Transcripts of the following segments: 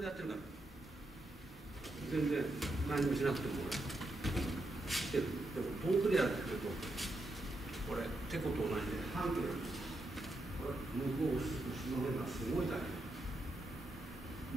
こでやってるから。全然何もしなくてもほら。ででも遠くでやってると。これてこと同じで。半径なんですこれ向こうを押しのめばすごいだけ。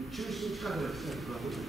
中心近くで近くがほら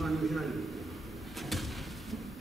何もしないで。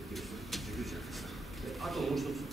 できるできるじゃないで。すかであともう一つ。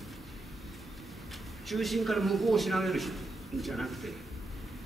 中心から向こうをしなげる人じゃなくて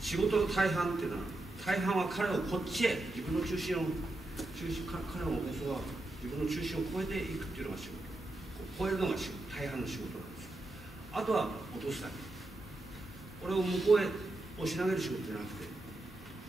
仕事の大半っていうのは大半は彼をこっちへ自分の中心を中心か彼の放送は自分の中心を超えていくっていうのが仕事。超えるのが仕事。大半の仕事なんですあとは落とすだけこれを向こうへ押し投げる仕事じゃなくて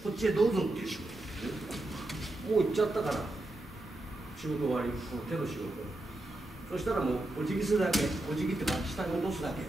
こっちへどうぞっていう仕事。もう行っちゃったから仕事終わりこの手の仕事。そしたらもうお辞儀するだけお辞儀ってか下に落とすだけ。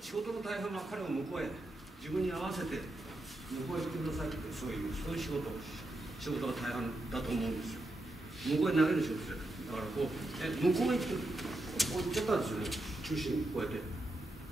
仕事の大半は彼を向こうへ。自分に合わせて向こうへ行ってくださいってそういうそういう仕事仕事が大半だと思うんですよ。向こうへ投げる仕事じゃないだからこうえ向こうへ行ってこう行っちゃったんですよね中心こうやって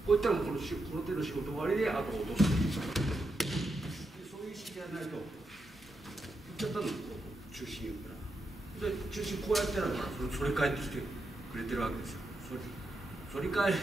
こういったらこのしこの手の仕事終わりであと落とす。でそういう意識じゃないと行っちゃったんです中心からで中心こうやってやるからそれ反り返ってきてくれてるわけですよ。反り反り返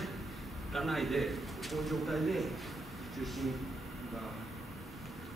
らないでこういう状態で中心が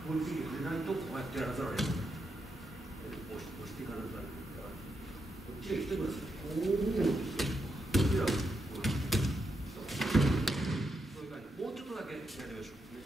追いついてくれないとこうやってやらざるを得ない押し押していかなきゃこっちへ来てくださいこうこちらこうそういう感じもうちょっとだけやりましょう、ね、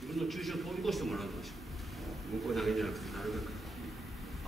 自分の中心を通り越してもらうとしょう向こう投げじゃなくてなるべく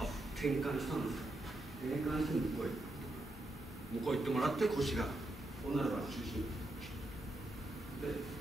あ転換したんです転換して向こうへ向こう行ってもらって腰がこうなれば中心で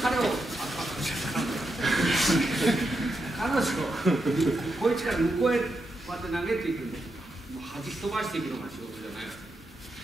彼をあ彼女こいつから向こうへこうやって投げていく。んですもう弾き飛ばしていくのが仕事じゃない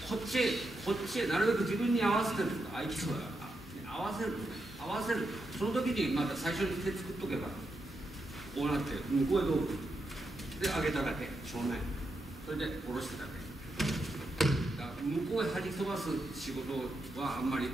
こっちへこっちへなるべく自分に合わせてるとか。あいつは合わせる。合わせる。その時にまた最初に手作っとけばこうなって向こうへどうぞ。で上げただけ。正面。それで下ろしてただけ。だ向こうへ弾き飛ばす仕事はあんまり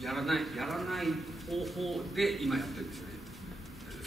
やらないやらない方法で今やってるんですよね。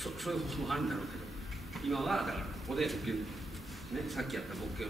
そそういう方法もあるんだろうけど今はだからここでギュッねさっきやったボッケを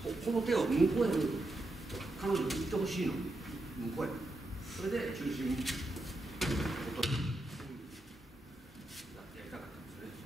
こうこの手を向こうへ彼女に行ってほしいの向こうへそれで中心落とすやりたかったんですね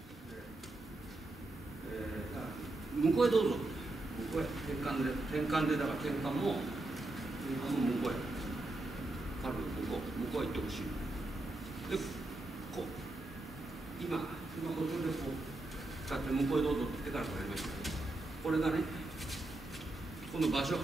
えー向こうへどうぞ向こうへ転換で転換でだから転換も転換も向こうへ彼女向こう向こうへ行ってほしいで今今ここでこう使って向こうへどうぞって手からこうやりました。けどこれがねこの場所こ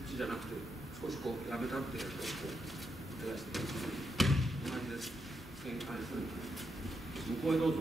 っちじゃなくて少しこうやめたってやるとこう手出して同じです。転換する向こうへどうぞ。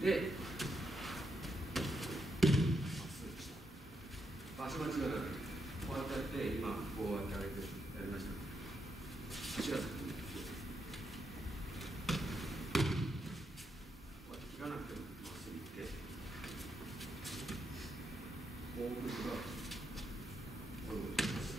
で場所が違うからこうやってやって今こうやってあげてやりました足が先にこうやって切らなくてもまっすぐ行ってこうくるがこういうことです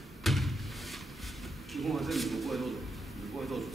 基本は全部向こうへどうぞ向こうへどうぞ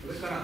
それから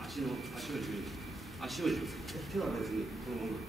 足の足を自由に足を自由に手は別にこのまま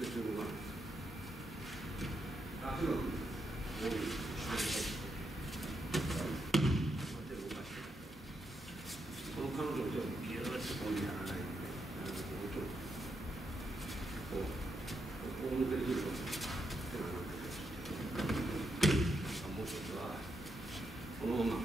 別に動かない足はこういう後ろに手を動かしてこの彼女の手をギューッとこういうやらないでこうこうこう抜けてくると手が抜けてもう一つはこのままこ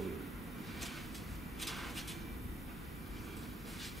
ういう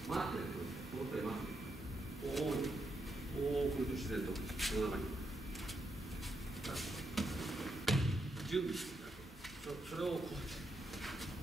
待ってるこの手待っておおおくると自然とその中に準備していただけそそれをこ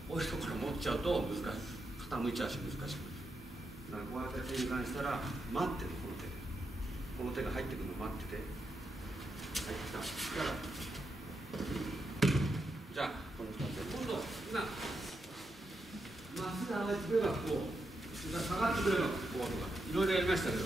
う置いとから持っちゃうと難しい傾いちゃうし難しくなるだからこうやって転換したら待ってるこの手。この手が入ってくるの待ってて。入ってきたしたら。じゃあこの2つ今度今まっすぐ上がってくればこう下がってくればこうとかいろいろやりましたけど。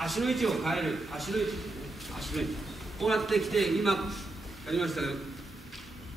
足の位置を変える。足の位置足の位置こうやってきて今やりましたけど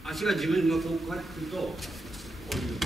足が自分のこう帰ってくるとこういう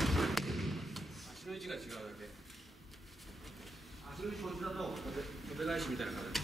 足の位置が違うだけ足の位置こっちだと。袖袖返しみたいな形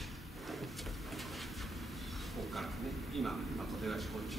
ここからね今今袖返しこっち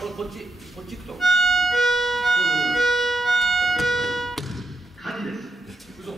これこっちこっち行くと。こうなります火事です嘘3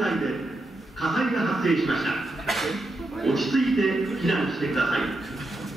階で火災が発生しました落ち着いて避難してください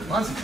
マジで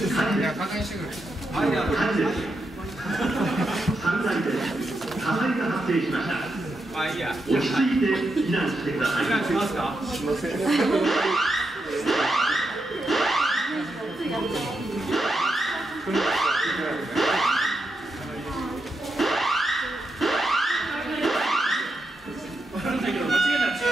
いや加減してくれす火事です。3階で火災が発生しましたあいや落ち着いて避難してくださ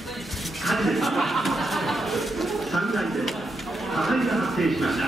い火事です3階で火災が発生しました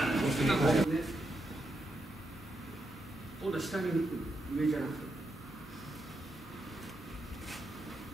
今度は下に上じゃなくて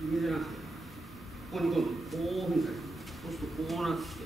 上じゃなくてここに今度こういうふうにさそうするとこうなってきて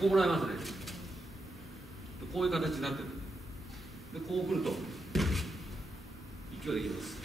こうもらえますねでこういう形になってるでこう来ると勢いでいきます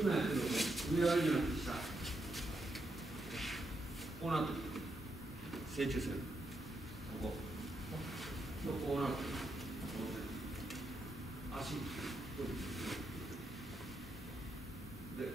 今やってるのは上割りじゃなくて下こうなってる正中線こここうなってる足でで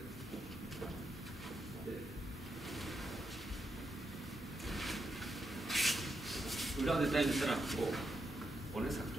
裏でたいんしたらこう骨先とか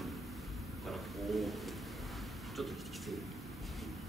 らこうちょっときつい。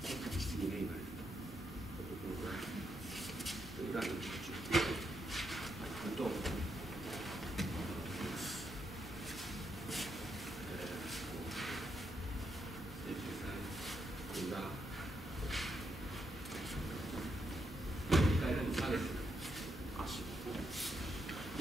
きついね今ね。裏にこっちと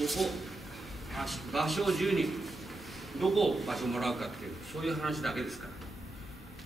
ここ場所を自由にどこを場所もらうかっていうそういう話だけですから。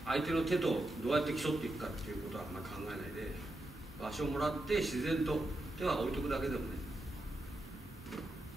相手の手とどうやって競っていくかっていうことはあんま考えないで場所をもらって自然と手は置いとくだけでもね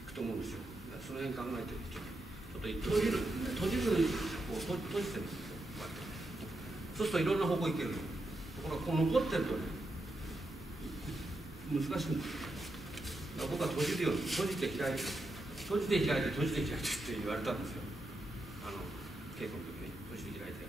いくと思うんですよ。その辺考えてちょっと閉じる閉じるこう閉じてるんですよ。こうやってそうするといろんな方向行けるところがこう残ってるとね難しいんですよだから僕は閉じるように閉じて開いて閉じて開いて閉じて開いてって言われたんです。よあの稽古の時に閉じて開いて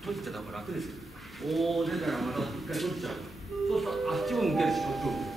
閉じてた方が楽です。よおお出たらまた一回閉じちゃうそうす。るとあっちも向けるしこっちも向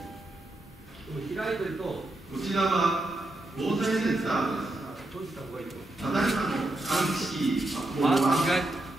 けるでも開いてるとこちらは防災センターです。閉じた方がいいとただいまの探知機発ま行は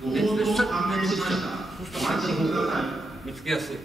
ご報道判明しました。ご安心ください見つけやす。い。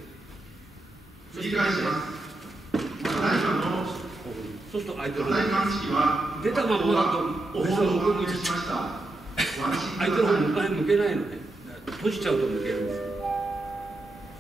繰り返します。そうすると相手の。出たまんまだとご報道判明しました。ご安心相手。の方向向けないのね。閉じちゃうと向けるんですよ。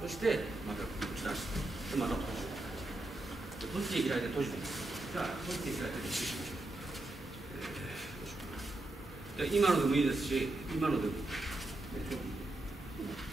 そしてまた打ち出して。でまた閉じる閉じて開いて閉じてじゃあ閉じて開いて練習しましょう、えー今のでもいいですし今のでも、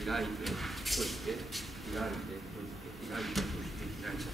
開いて閉じて開いて閉じて開いて閉じて開いて。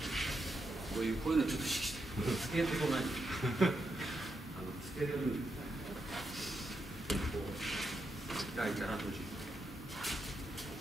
こういうこういうのちょっと意識してつけてこない。あのつけるようにこう開いたら閉じる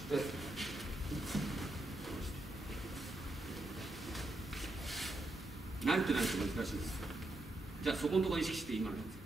そして。慣れてなんて難しいです。じゃあそこのところ意識して今のやつ。